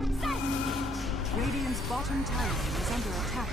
Radiant's bottom tower is under attack.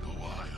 The wild.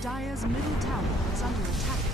Dire's middle tower is under attack.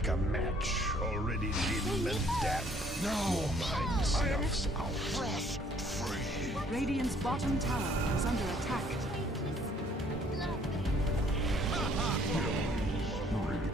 Like a match, already dim and damp. No, Minds I am out. frost free. Radiant's bottom tower is under attack.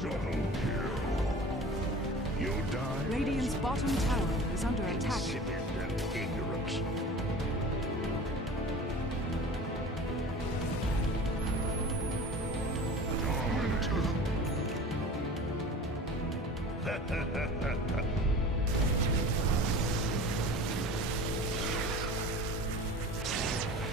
Double kill. Die. Radiant's bottom tower is under attack.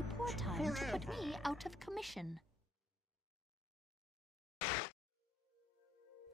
A poor time to put me out of commission.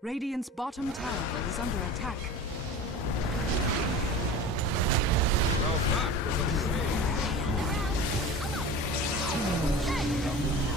Radiant's bottom tower is under attack. Lost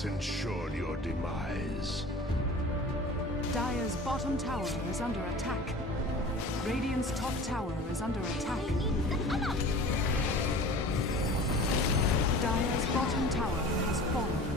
ignorance ensured your demise. Dire's bottom tower is under attack. Radiant's top tower is under attack. Dire's bottom tower has fallen.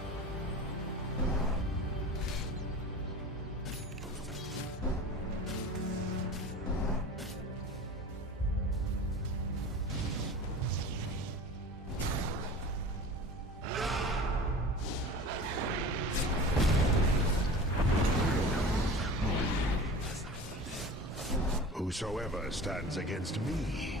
Whosoever stands against me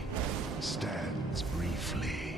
stands briefly.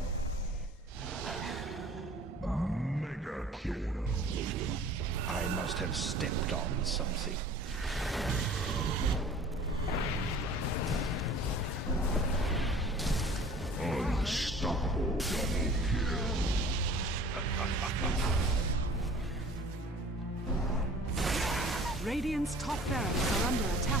Radiant's top barracks are under attack.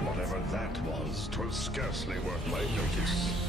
Whatever that was, 'twas scarcely worth my notice.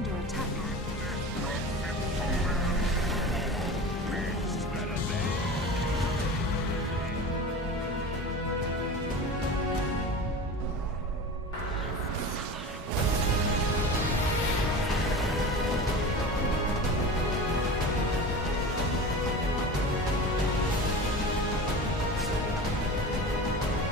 Under attack.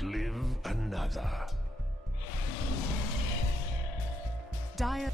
Outlive another. Dire.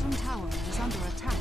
Bottom tower is under attack.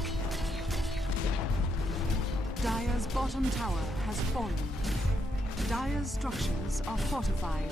Dire's bottom tower has fallen. Dire's structures are fortified.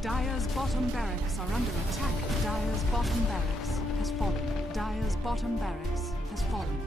Dire's bottom barracks are under attack. Dire's bottom barracks has fallen. Dire's bottom barracks has fallen.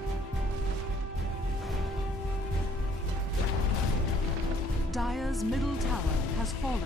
Dire's middle tower has fallen.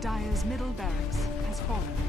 Dire's middle barracks has fallen.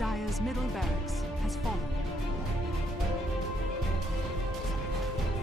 Dire's middle barracks has fallen.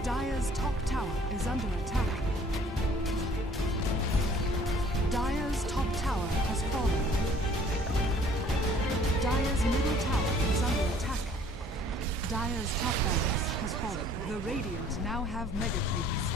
Dire's top tower is under attack. Dire's top tower has fallen. Dire's middle tower is under attack. Dire's top barracks has fallen. The Radiant now have mega creeps.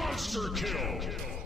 Monster kill.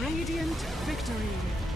Radiant victory.